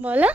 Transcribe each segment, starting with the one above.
বলো।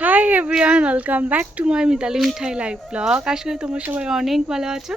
Hi everyone welcome back to my Mitali Mithai live blog আশা করি তোমরা সবাই অনেক ভালো আছো।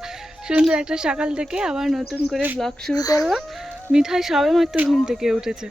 সুন্দর একটা সকাল থেকে আবার নতুন করে ব্লগ শুরু করলাম। মিঠাই সবে মাত্র ঘুম থেকে উঠেছে।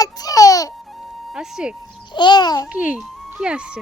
আছে। আসছে? হ্যাঁ। কি? কি আসছে?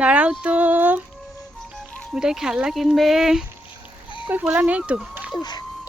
দাঁড়াও তো। মিঠাই খেলনা কিনবে। কই ফোলা নেই তো?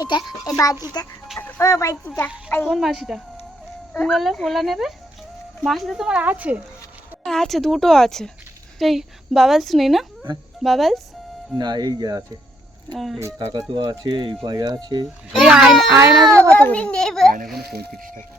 এটা এই বাটিটা ও এই কোন মাসিটা তুমি বললে ফোলা নেবে? মাসিটা তোমার আছে? আছে দুটো আছে। সেই বাবালস নেই না? হ্যাঁ? বাবালস? না এই যে আছে। এই কাকাতুয়া আছে এই পায়রা আছে। এই আয়না আয়নাগুলো কত করে নেব পঁয়ত্রিশ টাকা।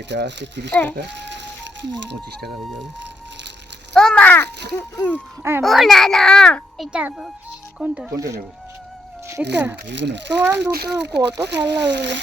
এটা আছে তিরিশ টাকা। পঁচিশ টাকা হয়ে যাবে। ও মা! আয়, ও না না! এটা কোনটা? কোনটা নেবে? এটা? তোমার দুটো কত খেলনা ওগুলো?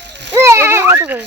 এগুলো কত করে?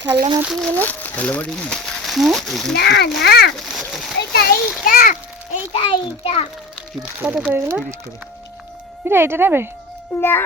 খেলনা মাটি গুলো খেলাবাড়ি না? না না এটা এইটা এইটা এইটা। কত করে এগুলো? এটা এটা নেবে? না।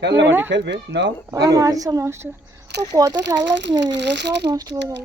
খেলাবাড়ি খেলবে। নাও ও মাছ সব নষ্ট। ও কত খেলনা কিনে দিবে সব নষ্ট করে গেল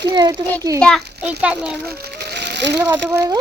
কি নেবে তুমি কি? এটা এটা নেব। এগুলো কত করে গো?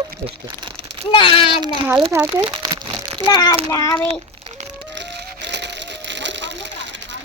না না। ভালো থাকে? না না আমি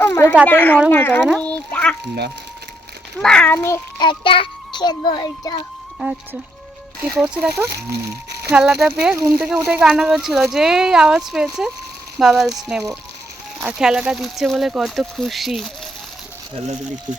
ও তাড়াতাড়ি নরম হয়ে যাবে না? না। মা আমি একটা খেলব এটা আচ্ছা। কি করছে দেখো হুম। খেলনাটা পেয়ে ঘুম থেকে উঠে কান্না করছিল যেই আওয়াজ পেয়েছে বাবালস নেব। আর খেলাটা দিচ্ছে বলে কত খুশি।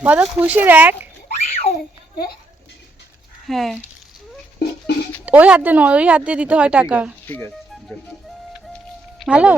কত খুশি দেখ। হ্যাঁ। ওই হাত দিয়ে নয় ওই হাত দিয়ে দিতে হয় টাকা। ঠিক আছে যাও। ভালো?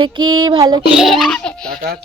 দেখি ভালো কিনা।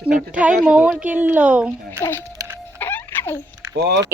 মিঠাই মোর কিনলো।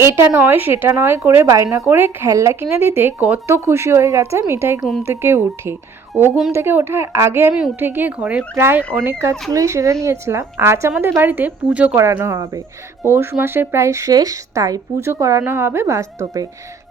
এটা নয় সেটা নয় করে বায়না করে খেলনা কিনে দিতে কত খুশি হয়ে গেছে মিঠাই ঘুম থেকে উঠে। ও ঘুম থেকে ওঠার আগে আমি উঠে গিয়ে ঘরের প্রায় অনেক কাজগুলোই সেরে নিয়েছিলাম। আজ আমাদের বাড়িতে পুজো করানো হবে। পৌষ মাসের প্রায় শেষ তাই পুজো করানো হবে বাস্তবে।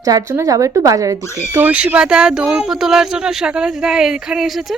যার জন্য যাব একটু বাজারের দিকে। তুলসী পাতা দৌড় তোলার জন্য সকালে দিদা এখানে এসেছে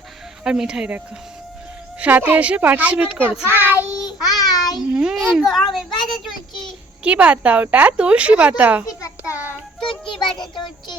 আর মিঠাই দেখো। সাথে এসে পার্টিসিপেট করেছে। কি পাতা ওটা? তুলসী পাতা। তুলসী পাতা তুলসী বাজে চলছি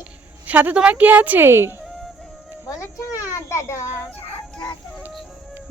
সাথে তোমার কি আছে?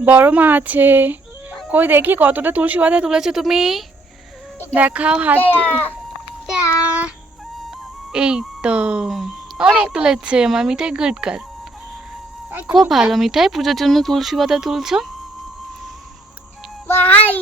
বড় মা আছে। কই দেখি কতটা তুলসী পাতা তুলেছো তুমি? দেখাও হাত। এই তো অনেক তুলেছে আমার মিঠাই গুড গার্ল খুব ভালো মিঠাই পুজোর জন্য তুলসী পাতা তুলছো? ভাই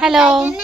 হ্যালো তাই জন্য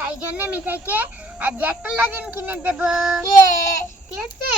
তাই জন্য মিঠাইকে আজ একটা লজেন কিনে দেবো। ঠিক আছে?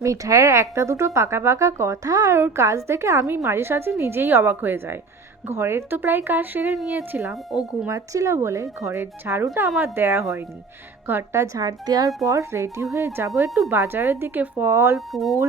মিঠাইয়ের একটা দুটো পাকা পাকা কথা আর ওর কাজ দেখে আমি মাঝে সাঝে নিজেই অবাক হয়ে যাই। ঘরের তো প্রায় কাজ সেরে নিয়েছিলাম, ও ঘুমাচ্ছিল বলে ঘরের ঝাড়ুটা আমার দেয়া হয়নি। ঘরটা ঝাড় দেওয়ার পর রেডি হয়ে যাব একটু বাজারের দিকে ফল, ফুল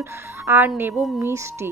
আর নেব মিষ্টি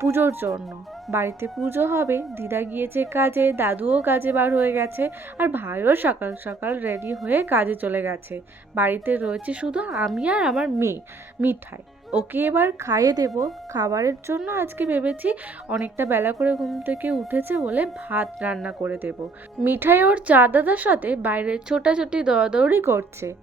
পুজোর জন্য। বাড়িতে পুজো হবে, দিদা গিয়েছে কাজে, দাদুও কাজে বার হয়ে গেছে আর ভাইও সকাল সকাল রেডি হয়ে কাজে চলে গেছে। বাড়িতে রয়েছে শুধু আমি আর আমার মেয়ে, মিঠাই। ওকে এবার খাইয়ে দেব। খাবারের জন্য আজকে ভেবেছি অনেকটা বেলা করে ঘুম থেকে উঠেছে বলে ভাত রান্না করে দেব। মিঠাই ওর চা দাদার সাথে বাইরে ছোটাছুটি দৌড়াদৌড়ি করছে।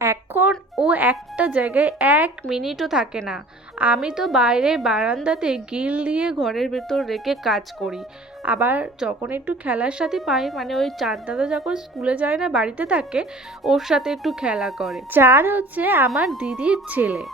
এখন ও একটা জায়গায় এক মিনিটও থাকে না। আমি তো বাইরে বারান্দাতে গিল দিয়ে ঘরের ভেতর রেখে কাজ করি। আবার যখন একটু খেলার সাথে পাই মানে ওই চাঁদ দাদা যখন স্কুলে যায় না, বাড়িতে থাকে, ওর সাথে একটু খেলা করে। চাঁদ হচ্ছে আমার দিদির ছেলে।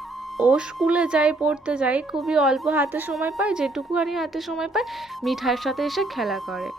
ও স্কুলে যায় পড়তে যায় খুবই অল্প হাতে সময় পায়, যেটুকুখানি হাতে সময় পায়, মিঠাইয়ের সাথে এসে খেলা করে।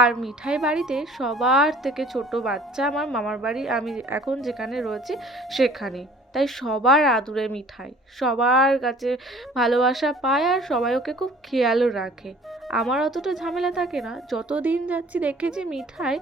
আর মিঠাই বাড়িতে সবার থেকে ছোট বাচ্চা আমার মামার বাড়ি, আমি এখন যেখানে রয়েছি সেখানে তাই সবার আদুরে মিঠাই, সবার কাছে ভালোবাসা পায় আর সবাই ওকে খুব খেয়ালও রাখে। আমার অতটা ঝামেলা থাকে না। যত দিন যাচ্ছি দেখেছি মিঠাই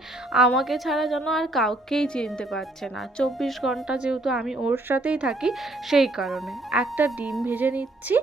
আমাকে ছাড়া যেন আর কাউকেই চিনতে পারছে না। চব্বিশ ঘণ্টা যেহেতু আমি ওর সাথেই থাকি, সেই কারণে। একটা ডিম ভেজে নিচ্ছি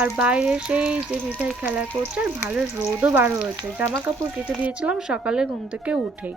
আর বাইরে সেই যে মিঠাই খেলা করছে আর ভালো রোদও বার হয়েছে। জামা কাপড় কেটে দিয়েছিলাম সকালে ঘুম থেকে উঠেই।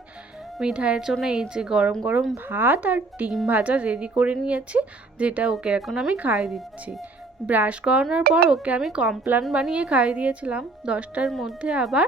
মিঠাইয়ের জন্য এই যে গরম গরম ভাত আর ডিম ভাজা রেডি করে নিয়েছি, যেটা ওকে এখন আমি খাইয়ে দিচ্ছি। ব্রাশ করানোর পর ওকে আমি কমপ্লান বানিয়ে খাইয়ে দিয়েছিলাম। দশটার মধ্যে আবার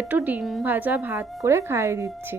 একটু ডিম ভাজা ভাত করে খাইয়ে দিচ্ছি।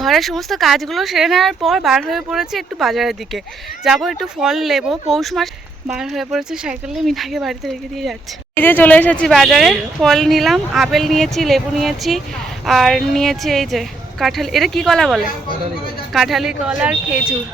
ঘরের সমস্ত কাজগুলো সেরে নেওয়ার পর বার হয়ে পড়েছি একটু বাজারের দিকে। যাব একটু ফল নেব, পৌষ মাস বার হয়ে পড়েছে সাইকেলে মিঠাকে বাড়িতে রেখে দিয়ে যাচ্ছে। এই যে চলে এসেছি বাজারে, ফল নিলাম, আপেল নিয়েছি, লেবু নিয়েছি, আর নিয়েছি এই যে কাঁঠাল, এটা কি কলা বলে? কাঁঠালি কল আর খেজুর।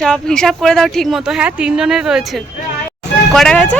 সব হিসাব করে দাও ঠিক মতো। হ্যাঁ তিনজনের রয়েছে। কটা গেছে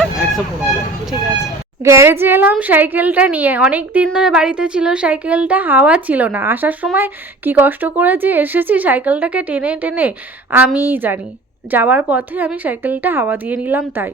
ঠিক আছে। গ্যারেজে এলাম সাইকেলটা নিয়ে। অনেক দিন ধরে বাড়িতে ছিল সাইকেলটা হাওয়া ছিল না। আসার সময় কি কষ্ট করে যে এসেছি সাইকেলটাকে টেনে টেনে আমিই জানি। যাওয়ার পথে আমি সাইকেলটা হাওয়া দিয়ে নিলাম তাই।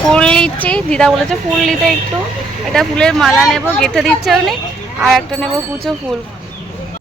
ফুল নিচ্ছি। দিদা বলেছে ফুল নিতে একটু। এটা ফুলের মালা নেব গেঁথে দিচ্ছে উনি। আর একটা নেব কুচো ফুল।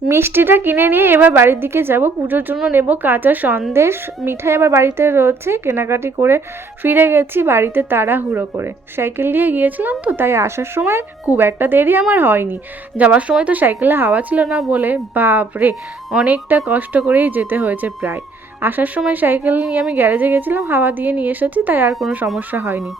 মিষ্টিটা কিনে নিয়ে এবার বাড়ির দিকে যাব। পুজোর জন্য নেব কাঁচা সন্দেশ। মিঠাই আবার বাড়িতে রয়েছে। কেনাকাটি করে ফিরে গেছি বাড়িতে তাড়াহুড়ো করে। সাইকেল দিয়ে গিয়েছিলাম তো, তাই আসার সময় খুব একটা দেরি আমার হয়নি। যাওয়ার সময় তো সাইকেলে হাওয়া ছিল না বলে, বাপরে, অনেকটা কষ্ট করেই যেতে হয়েছে প্রায়। আসার সময় সাইকেল নিয়ে আমি গ্যারেজে গেছিলাম, হাওয়া দিয়ে নিয়ে এসেছি, তাই আর কোনো সমস্যা হয়নি।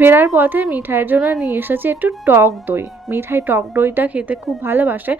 ফেরার পথে মিঠাইয়ের জন্য নিয়ে এসেছি একটু টক দই। মিঠাই টক দইটা খেতে খুব ভালোবাসে।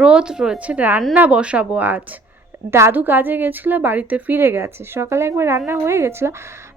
রোদ রয়েছে রান্না বসাবো আজ। দাদু কাজে গেছিল, বাড়িতে ফিরে গেছে। সকালে একবার রান্না হয়ে গেছিল।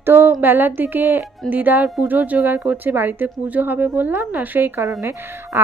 তো বেলার দিকে দিদার পুজোর জোগাড় করছে, বাড়িতে পুজো হবে বললাম না, সেই কারণে।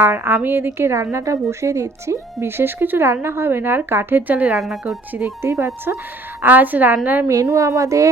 আর আমি এদিকে রান্নাটা বসিয়ে দিচ্ছি। বিশেষ কিছু রান্না হবে না, আর কাঠের জালে রান্না করছি, দেখতেই পাচ্ছ। আজ রান্নার মেনু আমাদের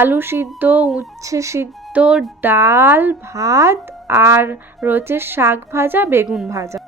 আলু সিদ্ধ, উচ্ছে সিদ্ধ ডাল, ভাত আর রয়েছে শাক ভাজা, বেগুন ভাজা।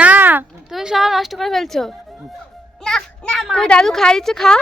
না, তুমি সব নষ্ট করে ফেলছো। না না মা কই, দাদু খাই দিচ্ছে, খাও।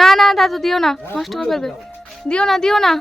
না না, দাদু, দিও না, নষ্ট করে ফেলবে। দিও না দিও না।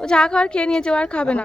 ও যা খাওয়ার খেয়ে নিয়েছে আর খাবে না।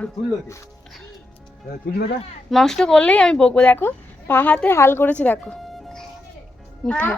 নষ্ট করলেই আমি বকবো, দেখো। পা হাতে হাল করেছে, দেখো। মিঠাই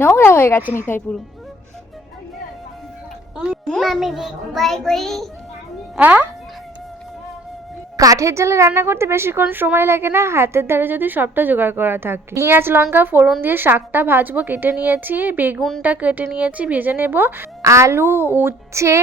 নোংরা হয়ে গেছে মিঠাই পুরো। কাঠের জালে রান্না করতে বেশিক্ষণ সময় লাগে না হাতের ধারে যদি সবটা জোগাড় করা থাকে। পেঁয়াজ লঙ্কা ফোড়ন দিয়ে শাকটা ভাজবো কেটে নিয়েছি বেগুনটা কেটে নিয়েছি ভেজে নেব। আলু উচ্ছে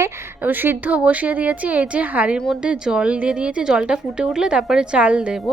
সিদ্ধ বসিয়ে দিয়েছি এই যে হাঁড়ির মধ্যে জল দিয়ে দিয়েছি জলটা ফুটে উঠলে তারপরে চাল দেব।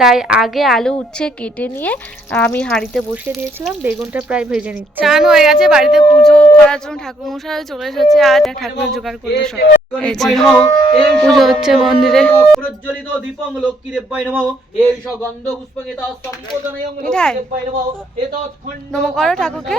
তাই আগে আলু উচ্ছে কেটে নিয়ে আমি হাঁড়িতে বসিয়ে দিয়েছিলাম বেগুনটা প্রায় ভেজে নিচ্ছি। চান হয়ে গেছে বাড়িতে পুজো করার জন্য ঠাকুর মশাই চলে এসেছে আজ ঠাকুর জোগাড় করবে সব। এই পুজো হচ্ছে মন্দিরে। প্রজ্বলিত দীপং লক্ষ্মী নমঃ। এই সম্পদনয়ং। লক্ষ্মী দেব্যায় নমঃ। এতৎ খণ্ড নমো করো ঠাকুরকে।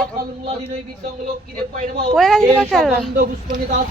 পড়ে গেছে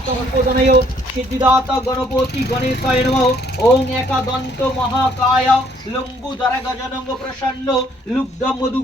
সম্পদনয় সিদ্ধিদাতা গণপতি গণেশায় নমঃ। ওং একাদন্ত মহাকায় লম্বুধর গজনঙ্গ প্রসন্ন লুব্ধ মধু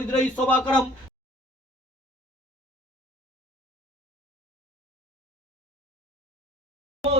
হৃদয় শোভাকরম।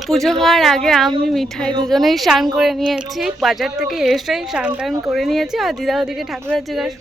পুজো হওয়ার আগে আমি মিঠাই দুজনেই স্নান করে নিয়েছি। বাজার থেকে এসেই স্নান টান করে নিয়েছি আর দিদা ওদিকে ঠাকুরের জোগাড়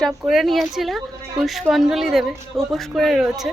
সব করে নিয়েছিল। পুষ্পাঞ্জলি দেবে, উপোস করে রয়েছে।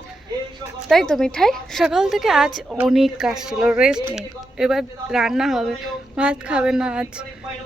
তাই তো মিঠাই, সকাল থেকে আজ অনেক কাজ ছিল রেস্ট নেই। এবার রান্না হবে, ভাত খাবে না আজ,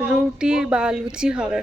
রুটি বা লুচি হবে।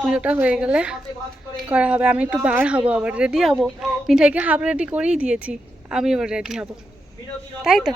পুজোটা হয়ে গেলে করা হবে। আমি একটু বার হব আবার রেডি হব। মিঠাইকে হাফ রেডি করেই দিয়েছি আমি এবার রেডি হব। তাই তো।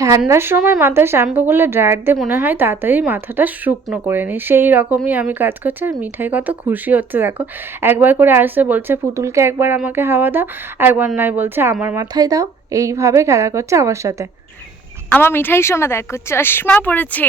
ঠান্ডার সময় মাথায় শ্যাম্পু করলে ড্রায়ার দিয়ে মনে হয় তাড়াতাড়ি মাথাটা শুকনো করে নিই সেই রকমই আমি কাজ করছি আর মিঠাই কত খুশি হচ্ছে দেখো। একবার করে আসছে বলছে পুতুলকে একবার আমাকে হাওয়া দাও একবার নাই বলছে আমার মাথায় দাও। এইভাবে খেলা করছে আমার সাথে। আমার মিঠাই সোনা দেখো চশমা পড়েছে।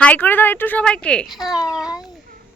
হাই করে দাও একটু সবাইকে।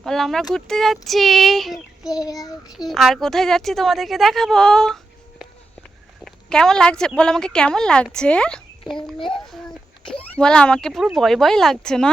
বললাম আমরা ঘুরতে যাচ্ছি। আর কোথায় যাচ্ছি তোমাদেরকে দেখাবো? কেমন লাগছে? বলো আমাকে কেমন লাগছে? বলো আমাকে পুরো বয় বয় লাগছে না?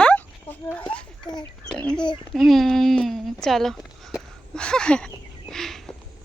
হুম চলো।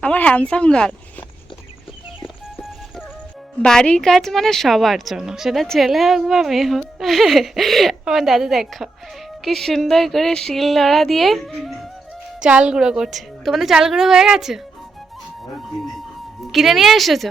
আমার হ্যান্ডসাম গার্ল বাড়ির কাজ মানে সবার জন্য। সেটা ছেলে হোক বা মেয়ে হোক। আমার দাদু দেখো কি সুন্দর করে শিল লড়া দিয়ে চাল গুঁড়ো করছে। তোমাদের চাল গুঁড়ো হয়ে গেছে? কিনে নিয়ে এসেছ?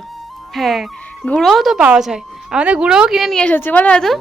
হ্যাঁ গুঁড়োও তো পাওয়া যায়। আমাদের গুঁড়োও কিনে নিয়ে এসেছে, বলো দাদু।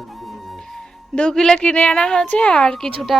দু কিলো কিনে আনা হয়েছে আর কিছুটা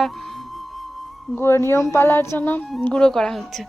গুঁড়ো নিয়ম পালার জন্য গুঁড়ো করা হচ্ছে।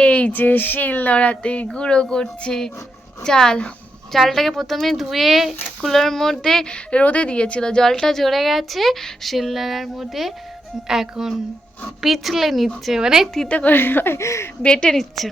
এই যে শিল লড়াতে গুঁড়ো করছে। চাল, চালটাকে প্রথমে ধুয়ে কুলোর মধ্যে রোদে দিয়েছিল। জলটা ঝরে গেছে শিলনোড়ার মধ্যে এখন পিছলে নিচ্ছে মানে থিতে করে বেটে নিচ্ছে।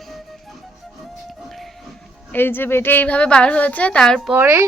এই যে বেটে এইভাবে বার হয়েছে, তারপরে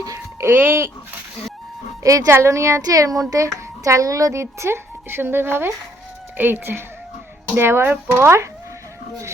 এই এই চালনি আছে, এর মধ্যে চালগুলো দিচ্ছে সুন্দরভাবে। এই যে, দেওয়ার পর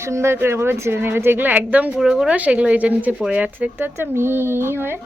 সুন্দর করে এভাবে ঝেড়ে নেবে, যেগুলো একদম গুঁড়ো গুঁড়ো, সেগুলো এই যে নিচে পড়ে যাচ্ছে। দেখতে পাচ্ছ মিহি হয়ে,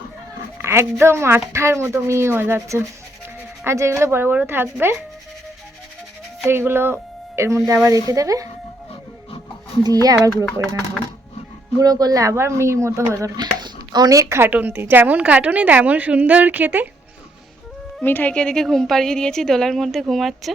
একদম আঠার মতো মিহি হয়ে যাচ্ছে। আর যেগুলো বড় বড় থাকবে, সেইগুলো এর মধ্যে আবার রেখে দেবে, দিয়ে আবার গুঁড়ো করে নেওয়া হবে। গুঁড়ো করলে আবার মিহি মতো হয়ে যাবে। অনেক খাটুনতি। যেমন খাটুনি, তেমন সুন্দর খেতে। মিঠাইকে এদিকে ঘুম পাড়িয়ে দিয়েছি, দোলার মধ্যে ঘুমাচ্ছে।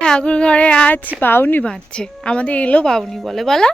ঠাকুর ঘরে আজ বাউনি বাঁধছে আমাদের এলো বাউনি বলে, বলা।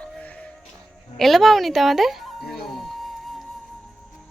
এলো বাউনি তো আমাদের?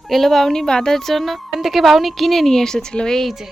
এলো বাউনি বাঁধার জন্য। ওখান থেকে বাউনি কিনে নিয়ে এসেছিল, এই যে।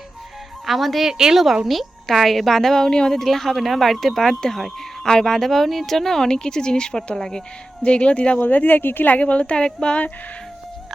আমাদের এলো বাউনি তাই বাঁধা বাউনি আমাদের দিলে হবে না বাড়িতে বাঁধতে হয়। আর বাঁধা বাউনির জন্য অনেক কিছু জিনিসপত্র লাগে। যেগুলো দিদা বলতে দিদা কী কী লাগে বলো তো আরেকবার?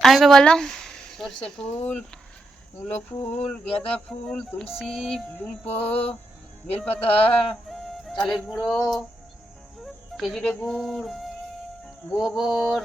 আরেকবার বলো। সর্ষে ফুল মূলো ফুল গাঁদা ফুল তুলসী দুল্প বেলপাতা চালের গুঁড়ো খেজুরে গুড় গোবর।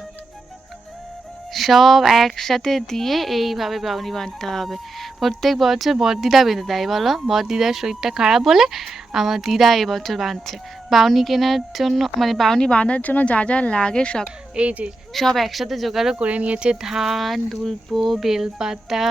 সব একসাথে দিয়ে এইভাবে বাউনি বাঁধতে হবে। প্রত্যেক বছর বড়দিদা বেঁধে দেয়, বলো? বড়দিদার শরীরটা খারাপ বলে আমার দিদা এবছর বাঁধছে। বাউনি কেনার জন্য মানে বাউনি বাঁধার জন্য যা যা লাগে সব, এই যে সব একসাথে জোগাড়ও করে নিয়েছে। ধান, দুলপো, বেলপাতা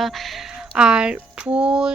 আর ফুল,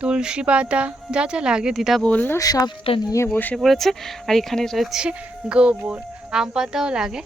তুলসী পাতা, যা যা লাগে দিদা বলল সবটা নিয়ে বসে পড়েছে। আর এখানে রয়েছে গোবর, আম পাতাও লাগে।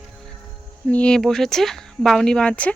নিয়ে বসেছে, বাউনি বাঁধছে।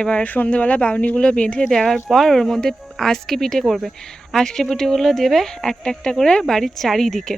এবার সন্ধেবেলা বাউনিগুলো বেঁধে দেওয়ার পর ওর মধ্যে আজকে পিঠে করবে। আজকে পিঠেগুলো দেবে একটা একটা করে বাড়ির চারিদিকে।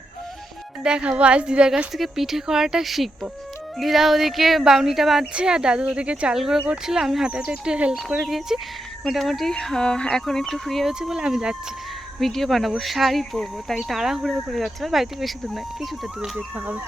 দেখাবো, আজ দিদার কাছ থেকে পিঠে করাটা শিখব। দিদা ওদিকে বাউনিটা বাঁধছে আর দাদু ওদিকে চাল গুঁড়ো করছিল। আমি হাতে হাতে একটু হেল্প করে দিয়েছি। মোটামুটি এখন একটু ফ্রি হয়েছে বলে আমি যাচ্ছি। ভিডিও বানাবো, শাড়ি পরবো। তাই তাড়াহুড়ো করে যাচ্ছে। আমার বাড়িতে বেশি দূর নয়, কিছুটা দূরে যেতে হবে।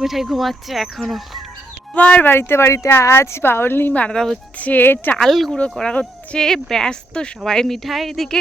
মিঠাই ঘুমাচ্ছে এখনও আবার বাড়িতে বাড়িতে আজ বাউলি মারা হচ্ছে, চাল গুঁড়ো করা হচ্ছে, ব্যস্ত সবাই মিঠাই এদিকে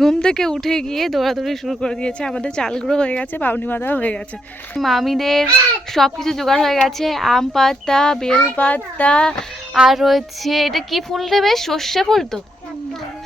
ঘুম থেকে উঠে গিয়ে দৌড়াদৌড়ি শুরু করে দিয়েছে, আমাদের চাল গুঁড়ো হয়ে গেছে বাউনি বাঁধা হয়ে গেছে। মামিদের সব কিছু জোগাড় হয়ে গেছে, আম পাতা, বেল পাতা, আর রয়েছে এটা কি ফুল দেবে? সর্ষে ফুল তো?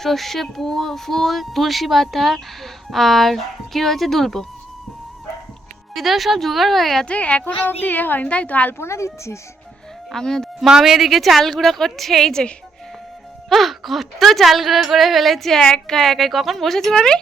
সর্ষে ফুল, তুলসী পাতা, আর কি রয়েছে? এদের সব জোগাড় হয়ে গেছে, এখনও অবধি এ হয়নি, তাই তো, আলপনা দিচ্ছিস? আমি মামি এদিকে চাল গুঁড়ো করছে, এই যে। কত চাল গুঁড়ো করে ফেলেছে, একা একাই। কখন বসেছি মামি?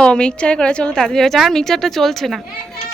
ও, মিক্সচারে করে চলো তাড়াতাড়ি হয়েছে। আর মিক্সচারটা চলছে না।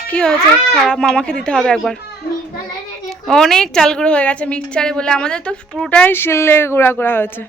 কি হয়েছে? খারাপ মামাকে দিতে হবে একবার। অনেক চাল গুঁড়ো হয়ে গেছে মিক্সচারে বলে। আমাদের তো পুরোটাই শিলে গুঁড়া করা হয়েছে।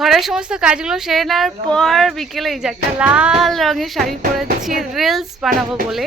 ঘরের সমস্ত কাজগুলো সেরে নেওয়ার পর বিকেলে এই যে একটা লাল রঙের শাড়ি পরেছি রিলস বানাবো বলে।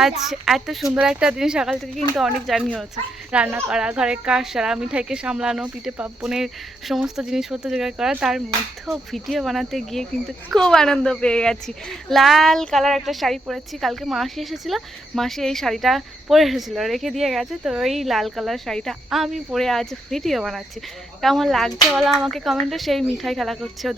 আজ এত সুন্দর একটা দিন সকাল থেকে কিন্তু অনেক জার্নি হচ্ছে রান্না করা ঘরের কাজ সারা মিঠাইকে সামলানো পিঠে পাপ্পনের সমস্ত জিনিসপত্র জোগাড় করা তার মধ্যেও ভিডিও বানাতে গিয়ে কিন্তু খুব আনন্দ পেয়ে গেছি। লাল কালার একটা শাড়ি পরেছি কালকে মাসি এসেছিল মাসি এই শাড়িটা পরে এসেছিল রেখে দিয়ে গেছে তো এই লাল কালার শাড়িটা আমি পরে আজ ভিডিও বানাচ্ছি। কেমন লাগছে বলো আমাকে কমেন্টে সেই মিঠাই খেলা করছে ও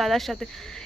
দাদার সাথে।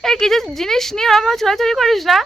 এই কিছু জিনিস নিয়ে আমার ছোড়াছড়ি করিস না?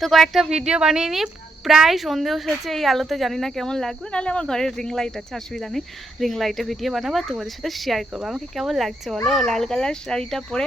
তো কয়েকটা ভিডিও বানিয়ে নিই প্রায় সন্ধে হচ্ছে এই আলোতে জানি না কেমন লাগবে, নাহলে আমার ঘরের রিং লাইট আছে, অসুবিধা নেই। রিং লাইটে ভিডিও বানাবো তোমাদের সাথে শেয়ার করব। আমাকে কেমন লাগছে বলো? লাল কালার শাড়িটা পরে।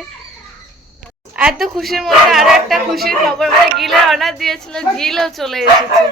এত খুশির মধ্যে আরও একটা খুশির খবর মানে গিলে অর্ডার দিয়েছিল গিলও চলে এসেছে।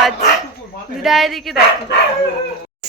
আজ। দিদা এদিকে দেখো।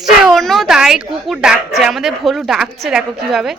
সে অন্য তাই কুকুর ডাকছে, আমাদের ভলু ডাকছে, দেখো কীভাবে।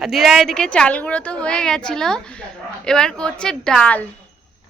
আর দিদা এদিকে চাল গুঁড়ো তো হয়ে গেছিল, এবার করছে ডাল।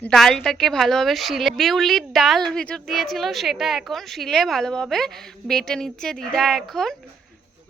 ডালটাকে ভালোভাবে শিলে, বিউলির ডাল ভিতর দিয়েছিল, সেটা এখন শিলে ভালোভাবে বেটে নিচ্ছে দিদা এখন।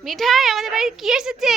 মিঠাই, আমাদের বাড়ি কি এসেছে?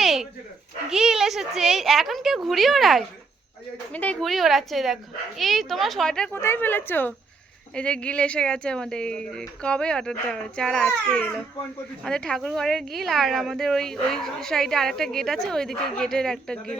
গিল এসেছে এখন কেউ ঘুড়ি ওড়ায়? মিঠাই, ঘুড়ি ওড়াচ্ছে, দেখো। এই, তোমার সোয়েটার কোথায় ফেলেছো? এই যে গিল এসে গেছে আমাদের কবে অর্ডার দেওয়া হয়েছে আর আজকে এলো। আমাদের ঠাকুর ঘরের গিল আর আমাদের ওই ওই সাইডে আরেকটা গেট আছে, ওইদিকে গেটের একটা গিল।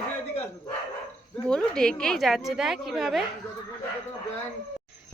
বলু ডেকেই যাচ্ছে, দেখ কীভাবে।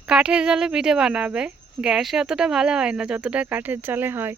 কাঠের জালে পিঠে বানাবে। গ্যাসে অতটা ভালো হয় না, যতটা কাঠের চালে হয়।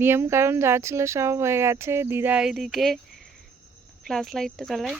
নিয়ম কারণ যা ছিল সব হয়ে গেছে। দিদা এইদিকে ফ্ল্যাশ লাইটটা চালায়।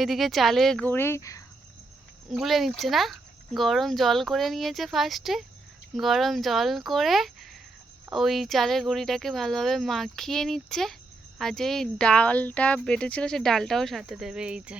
এইদিকে চালের গুঁড়ি গুলে নিচ্ছে না? গরম জল করে নিয়েছে ফার্স্টে গরম জল করে ওই চালের গুঁড়িটাকে ভালোভাবে মাখিয়ে নিচ্ছে। আর যে ডালটা বেটেছিল সেই ডালটাও সাথে দেবে এই যে।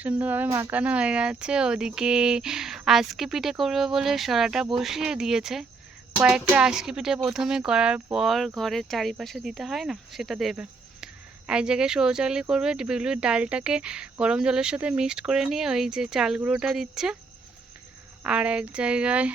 সুন্দরভাবে মাখানো হয়ে গেছে। ওদিকে আজকে পিঠে করবে বলে সরাটা বসিয়ে দিয়েছে। কয়েকটা আজকে পিঠে প্রথমে করার পর ঘরের চারিপাশে দিতে হয় না, সেটা দেবে। এক জায়গায় শৌচালয় করবে, বিউলির ডালটাকে গরম জলের সাথে মিক্সড করে নিয়ে ওই যে চাল গুঁড়োটা দিচ্ছে। আর এক জায়গায়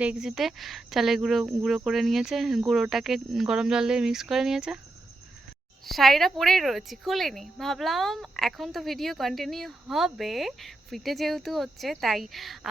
ডেকচিতে চালের গুঁড়ো গুঁড়ো করে নিয়েছে, গুঁড়োটাকে গরম জল দিয়ে মিক্স করে নিয়েছে। শাড়িটা পরেই রয়েছি, খুলিনি। ভাবলাম এখন তো ভিডিও কন্টিনিউ হবে পিঠে যেহেতু হচ্ছে, তাই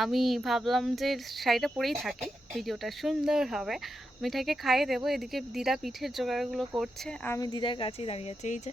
আমি ভাবলাম যে শাড়িটা পরেই থাকি, ভিডিওটা সুন্দর হবে। মিঠাইকে খাইয়ে দেবো। এদিকে দিদা পিঠের জোগাড়গুলো করছে, আমি দিদার কাছেই দাঁড়িয়ে আছি। এই যে,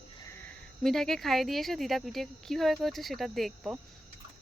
মিঠাইকে খাইয়ে দিয়ে এসে দিদা পিঠে কীভাবে করছে সেটা দেখব।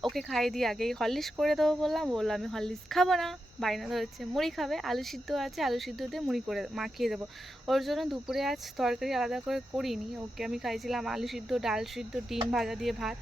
ওকে খাইয়ে দিয়ে আগেই হরলিক্স করে দেবো বললাম বললাম আমি হরলিক্স খাব না। বাইনা ধরেছে মুড়ি খাবে, আলু সিদ্ধ আছে, আলু সিদ্ধ দিয়ে মুড়ি করে মাখিয়ে দেবো। ওর জন্য দুপুরে আজ তরকারি আলাদা করে করিনি। ওকে আমি খাইছিলাম আলু সিদ্ধ, ডাল সিদ্ধ, ডিম ভাজা দিয়ে ভাত।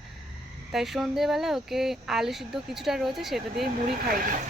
তাই সন্ধেবেলা ওকে আলু সিদ্ধ কিছুটা রয়েছে, সেটা দিয়ে মুড়ি খাই দিই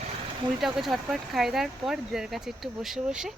মুড়িটা ওকে ঝটপট খাই দেওয়ার পর দিদার কাছে একটু বসে বসে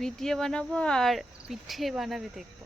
ভিডিও বানাবো আর পিঠে বানাবে দেখব।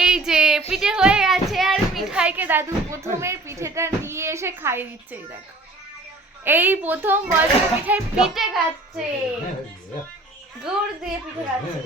এই যে, পিঠে হয়ে গেছে আর মিঠাইকে দাদু প্রথমের পিঠেটা নিয়ে এসে খাই দিচ্ছে দেখো। এই প্রথম বছর মিঠাই পিঠে খাচ্ছে। গুড় দিয়ে পিঠে খাচ্ছে।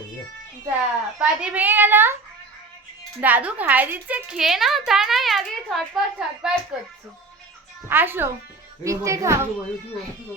যা পাটি ভেঙে গেল। দাদু খাই দিচ্ছে, খেয়ে নাও, তা নাই আগে ছটপট ছটপট করছে। আসো। পিঠে খাও।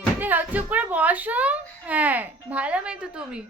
পিঠে খাও। চুপ করে বসো। হ্যাঁ। ভালো মেয়ে তো তুমি।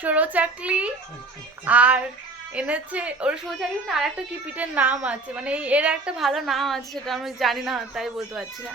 সরো চাকলি। আর এনেছে ওর সরো চাকলি না আর একটা কি পিঠের নাম আছে? মানে এই- এর একটা ভালো নাম আছে সেটা আমি জানি না তাই বলতে পারছি না।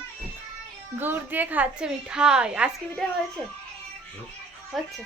গুড় দিয়ে খাচ্ছে মিঠাই। আজকে পিঠে হয়েছে? হচ্ছে।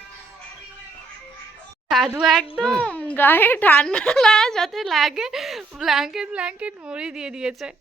দাদু একদম গায়ে ঠান্ডা না যাতে লাগে ব্ল্যাঙ্কেট ব্ল্যাঙ্কেট মুড়ি দিয়ে দিয়েছে।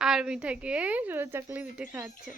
আর মিঠাইকে সরু চাকলি পিঠে খাচ্ছে।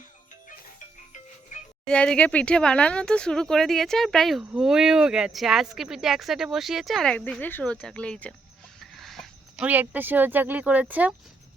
এদিকে পিঠে বানানো তো শুরু করে দিয়েছে আর প্রায় হয়েও গেছে। আজকে পিঠে এক সাইডে বসিয়েছে আর একদিকে সরু চাকলি ওই একটা সরু চাকলি করেছে,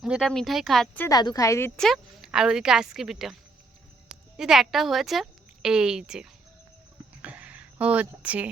যেটা মিঠাই খাচ্ছে, দাদু খাই দিচ্ছে, আর ওদিকে আজকে পিঠে। দিদি একটা হয়েছে, এই যে। হচ্ছে।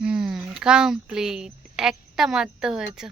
হুম কমপ্লিট একটা মাত্র হয়েছে।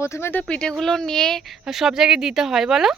প্রথমে তো পিঠেগুলো নিয়ে সব জায়গায় দিতে হয় বলো?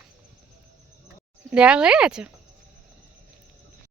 দেওয়া হয়ে গেছে?